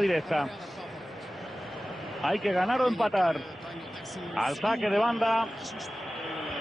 Directa. Hay que ganar o empatar. Al saque de banda.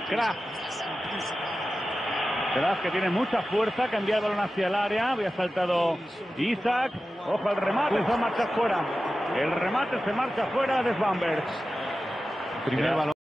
Kraft. Kraft que tiene mucha fuerza, cambia el balón hacia el área. Había saltado Isaac. Ojo al remate, se marcha fuera. El remate se marcha fuera de Svamberg. Primer balón.